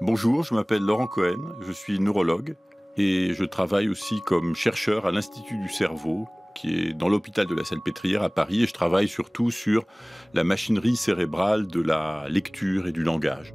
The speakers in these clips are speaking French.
Bonjour, je m'appelle Laurent Cohen, je suis neurologue et je travaille aussi comme chercheur à l'Institut du cerveau qui est dans l'hôpital de la Salpêtrière à Paris et je travaille surtout sur la machinerie cérébrale de la lecture et du langage.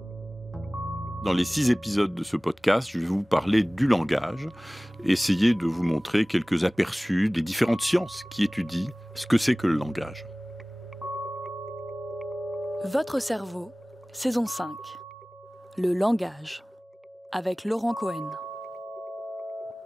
Dans les six épisodes de ce podcast, je vais vous parler du langage, essayer de vous montrer quelques aperçus des différentes sciences qui étudient ce que c'est que le langage. Votre cerveau, saison 5. Le langage. Avec Laurent Cohen.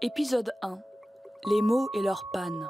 Épisode 1. Les mots et leur panne.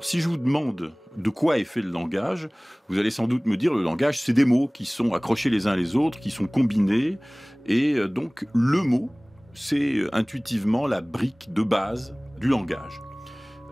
Si je vous demande de quoi est fait le langage, vous allez sans doute me dire le langage, c'est des mots qui sont accrochés les uns les autres, qui sont combinés, et donc le mot, c'est intuitivement la brique de base du langage.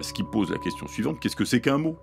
Ce qui pose la question suivante, qu'est-ce que c'est qu'un mot?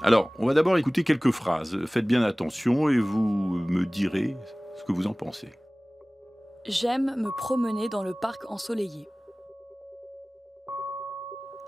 Alors, on va d'abord écouter quelques phrases. Faites bien attention et vous me direz ce que vous en pensez. J'aime me promener dans le parc ensoleillé.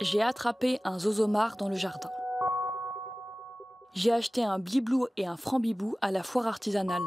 J'ai attrapé un zozomar dans le jardin. J'ai acheté un bliblou et un frambibou à la foire artisanale.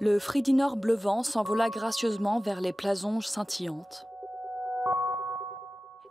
Le fridinor bleuvant s'envola gracieusement vers les plasonges scintillantes.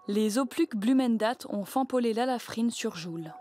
Les opluques Blumendat ont fampolé l'alafrine sur Joule.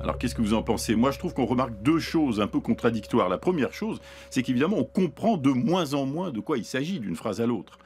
Alors qu'est-ce que vous en pensez? Moi je trouve qu'on remarque deux choses un peu contradictoires. La première chose, c'est qu'évidemment on comprend de moins en moins de quoi il s'agit d'une phrase à l'autre.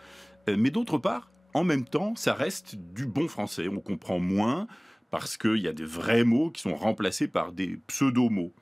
Euh, mais d'autre part, en même temps, ça reste du bon français. On comprend moins, parce qu'il y a des vrais mots qui sont remplacés par des pseudo-mots.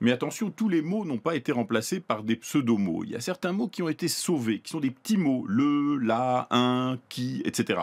Mais attention, tous les mots n'ont pas été remplacés par des pseudo-mots. Il y a certains mots qui ont été sauvés, qui sont des petits mots, le, la, un, qui, etc.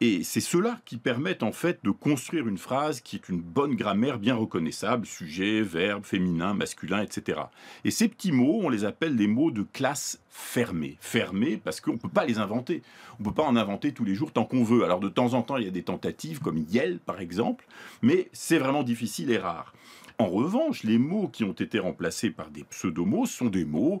Et c'est cela qui permettent en fait de construire une phrase qui est une bonne grammaire bien reconnaissable, sujet, verbe, féminin, masculin, etc. Et ces petits mots, on les appelle des mots de classe fermée. Fermée parce qu'on ne peut pas les inventer. On ne peut pas en inventer tous les jours tant qu'on veut. Alors de temps en temps, il y a des tentatives comme Yel par exemple, mais c'est vraiment difficile et rare. En revanche, les mots qui ont été remplacés par des pseudomots sont des mots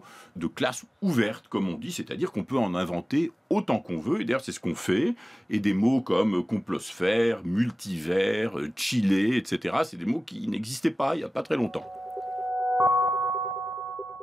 de classe ouverte, comme on dit, c'est-à-dire qu'on peut en inventer autant qu'on veut, et d'ailleurs c'est ce qu'on fait, et des mots comme complosphère, multivers, chilé, etc., c'est des mots qui n'existaient pas il n'y a pas très longtemps.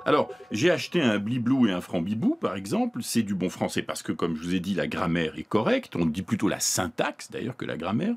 Alors, j'ai acheté un bliblou et un frambibou, par exemple. C'est du bon français parce que, comme je vous ai dit, la grammaire est correcte. On dit plutôt la syntaxe, d'ailleurs, que la grammaire.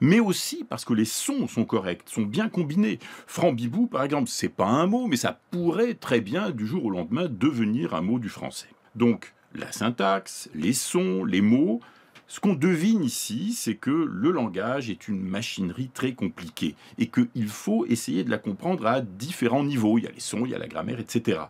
Mais aussi parce que les sons sont corrects, sont bien combinés. Frambibou, par exemple, c'est pas un mot, mais ça pourrait très bien, du jour au lendemain, devenir un mot du français. Donc, la syntaxe, les sons, les mots, ce qu'on devine ici, c'est que le langage est une machinerie très compliquée et qu'il faut essayer de la comprendre à différents niveaux. Il y a les sons, il y a la grammaire, etc.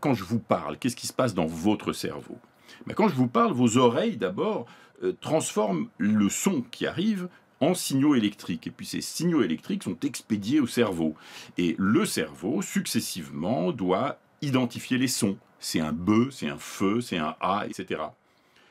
Quand je vous parle, qu'est-ce qui se passe dans votre cerveau? Mais ben, Quand je vous parle, vos oreilles d'abord euh, transforment le son qui arrive en signaux électriques. Et puis ces signaux électriques sont expédiés au cerveau. Et le cerveau, successivement, doit identifier les sons. C'est un be, c'est un feu, c'est un a, etc.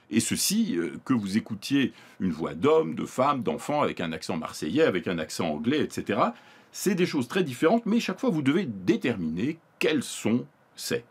Et ceci, euh, que vous écoutiez une voix d'homme, de femme, d'enfant, avec un accent marseillais, avec un accent anglais, etc., c'est des choses très différentes, mais chaque fois vous devez déterminer quel son c'est.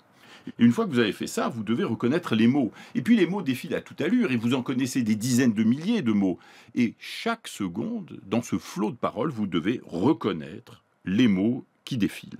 Et une fois que vous avez fait ça, vous devez reconnaître les mots. Et puis les mots défilent à toute allure, et vous en connaissez des dizaines de milliers de mots. Et chaque seconde, dans ce flot de paroles, vous devez reconnaître les mots qui défilent.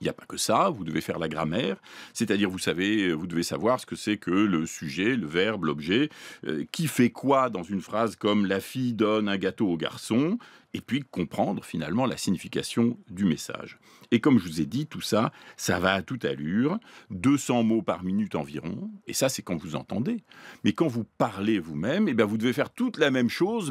Il n'y a pas que ça, vous devez faire la grammaire, c'est-à-dire vous savez, vous devez savoir ce que c'est que le sujet, le verbe, l'objet, euh, qui fait quoi dans une phrase comme la fille donne un gâteau au garçon, et puis comprendre finalement la signification du message. Et comme je vous ai dit, tout ça, ça va à toute allure, 200 mots par minute environ, et ça c'est quand vous entendez. Mais quand vous parlez vous-même, eh bien vous devez faire toute la même chose,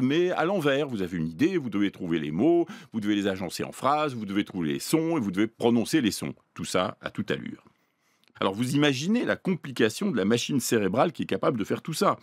mais à l'envers. Vous avez une idée, vous devez trouver les mots, vous devez les agencer en phrases, vous devez trouver les sons, et vous devez prononcer les. Tout ça à toute allure. Alors vous imaginez la complication de la machine cérébrale qui est capable de faire tout ça.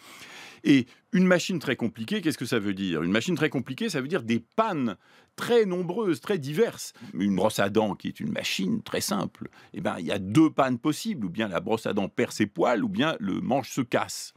Et une machine très compliquée, qu'est-ce que ça veut dire? Une machine très compliquée, ça veut dire des pannes très nombreuses, très diverses. Une brosse à dents qui est une machine très simple, eh ben, il y a deux pannes possibles, ou bien la brosse à dents perd ses poils, ou bien le manche se casse.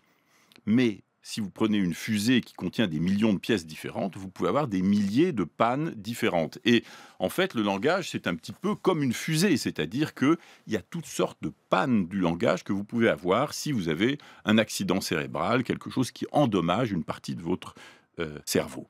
Mais si vous prenez une fusée qui contient des millions de pièces différentes, vous pouvez avoir des milliers de pannes différentes. Et en fait, le langage, c'est un petit peu comme une fusée, c'est-à-dire qu'il y a toutes sortes de pannes du langage que vous pouvez avoir si vous avez un accident cérébral, quelque chose qui endommage une partie de votre euh, cerveau.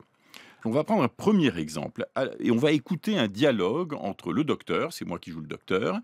On va prendre un premier exemple et on va écouter un dialogue entre le docteur, c'est moi qui joue le docteur,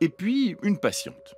et puis une patiente.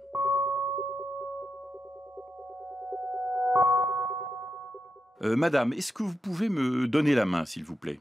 Euh, madame, est-ce que vous pouvez me donner la main, s'il vous plaît?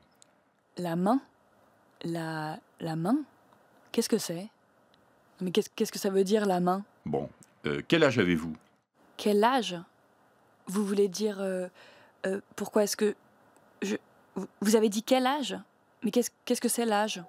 La main? La, la main? Qu'est-ce que c'est? Mais qu'est-ce que ça veut dire, la main? Bon, euh, quel âge avez-vous? Quel âge? Vous voulez dire... Euh, pourquoi est-ce que... Je, vous avez dit quel âge? Mais qu'est-ce que c'est l'âge?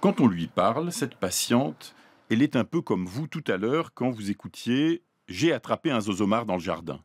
Quand on lui parle, cette patiente, elle est un peu comme vous tout à l'heure quand vous écoutiez j'ai attrapé un zozomar dans le jardin.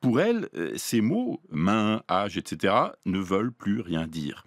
Pour elle, euh, ces mots, main, âge, etc., ne veulent plus rien dire.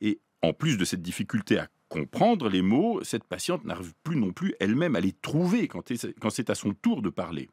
Et en plus de cette difficulté à comprendre les mots, cette patiente n'arrive plus non plus elle-même à les trouver quand c'est à son tour de parler.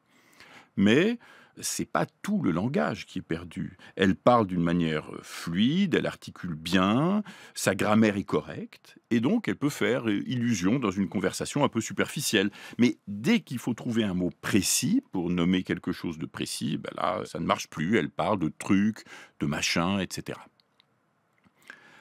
Mais c'est pas tout le langage qui est perdu. Elle parle d'une manière fluide, elle articule bien, sa grammaire est correcte, et donc elle peut faire illusion dans une conversation un peu superficielle. Mais dès qu'il faut trouver un mot précis pour nommer quelque chose de précis, ben là, ça ne marche plus. Elle parle de trucs, de machins, etc.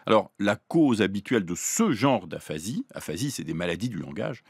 Alors, la cause habituelle de ce genre d'aphasie, aphasie, c'est des maladies du langage,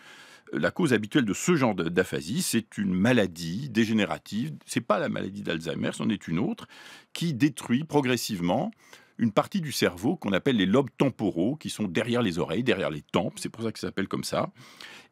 la cause habituelle de ce genre d'aphasie, c'est une maladie dégénérative. C'est pas la maladie d'Alzheimer, c'en est une autre qui détruit progressivement une partie du cerveau qu'on appelle les lobes temporaux, qui sont derrière les oreilles, derrière les tempes. C'est pour ça que ça s'appelle comme ça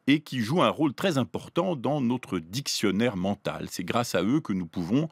et qui jouent un rôle très important dans notre dictionnaire mental. C'est grâce à eux que nous pouvons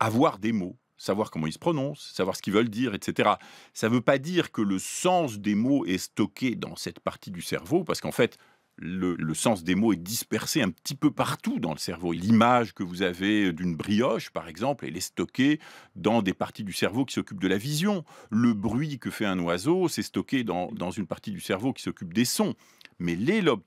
avoir des mots, savoir comment ils se prononcent, savoir ce qu'ils veulent dire, etc. Ça ne veut pas dire que le sens des mots est stocké dans cette partie du cerveau, parce qu'en fait, le, sens des mots est dispersé un petit peu partout dans le cerveau. L'image que vous avez d'une brioche, par exemple, elle est stockée dans des parties du cerveau qui s'occupent de la vision. Le bruit que fait un oiseau, c'est stocké dans, dans une partie du cerveau qui s'occupe des sons. Mais les lobes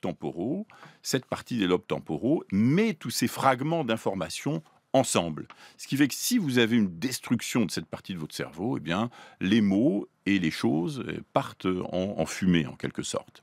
temporaux, cette partie des lobes temporaux, met tous ces fragments d'informations ensemble. Ce qui fait que si vous avez une destruction de cette partie de votre cerveau, eh bien, les mots et les choses partent en fumée, en quelque sorte.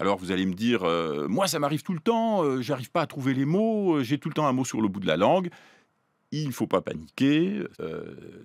Alors vous allez me dire, euh, moi ça m'arrive tout le temps, euh, j'arrive pas à trouver les mots, euh, j'ai tout le temps un mot sur le bout de la langue. Il ne faut pas paniquer.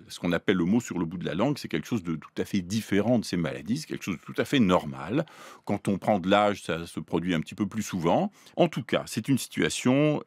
ce qu'on appelle le mot sur le bout de la langue, c'est quelque chose de tout à fait différent de ces maladies, c'est quelque chose de tout à fait normal. Quand on prend de l'âge, ça se produit un petit peu plus souvent. En tout cas, c'est une situation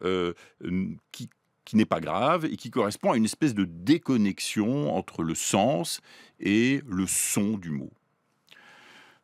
qui, n'est pas grave et qui correspond à une espèce de déconnexion entre le sens et le son du mot.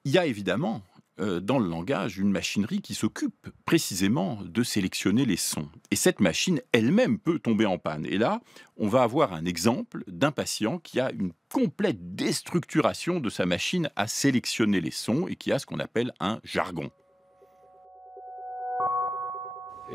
Il y a évidemment dans le langage une machinerie qui s'occupe précisément de sélectionner les sons. Et cette machine elle-même peut tomber en panne. Et là, on va avoir un exemple d'un patient qui a une complète déstructuration de sa machine à sélectionner les sons et qui a ce qu'on appelle un jargon.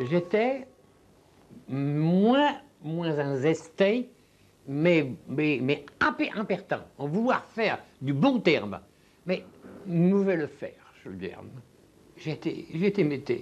J'étais moins, moins zesté, mais, mais, mais impertant, en vouloir faire du bon terme. Mais nous le faire. J'étais, euh,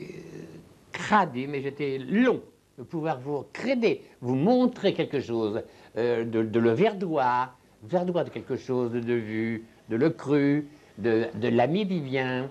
cradé, mais j'étais long de pouvoir vous créder, vous montrer quelque chose, euh, de, le verdois, verdois de quelque chose de vu, de le cru, de, de l'ami vivien,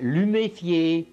l'huméfier,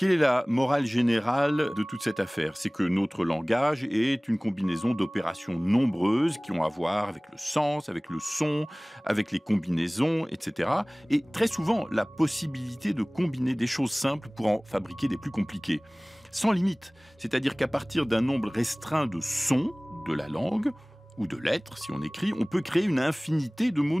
Quelle est la morale générale de toute cette affaire? C'est que notre langage est une combinaison d'opérations nombreuses qui ont à voir avec le sens, avec le son, avec les combinaisons, etc. Et très souvent, la possibilité de combiner des choses simples pour en fabriquer des plus compliquées. Sans limite. C'est-à-dire qu'à partir d'un nombre restreint de sons de la langue, ou de lettres, si on écrit, on peut créer une infinité de mots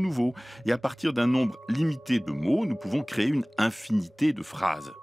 nouveaux. Et à partir d'un nombre limité de mots, nous pouvons créer une infinité de phrases.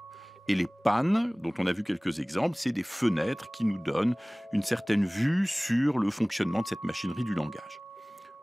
Et les pannes, dont on a vu quelques exemples, c'est des fenêtres qui nous donnent une certaine vue sur le fonctionnement de cette machinerie du langage.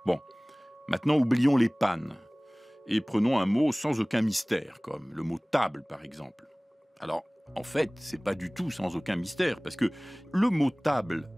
Bon, maintenant oublions les pannes et prenons un mot sans aucun mystère, comme le mot table par exemple. Alors, en fait, c'est pas du tout sans aucun mystère, parce que le mot table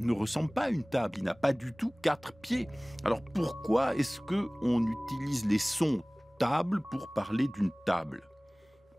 ne ressemble pas à une table, il n'a pas du tout quatre pieds. Alors pourquoi est-ce que on utilise les sons table pour parler d'une table?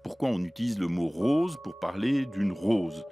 Pourquoi on utilise le mot rose pour parler d'une rose.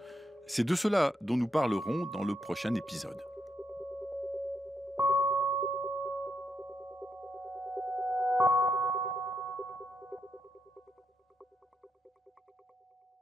C'est de cela dont nous parlerons dans le prochain épisode.